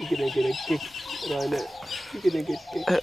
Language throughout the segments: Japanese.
いけないいけないけいけないいけないいけないいけない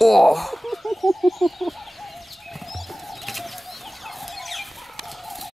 おお。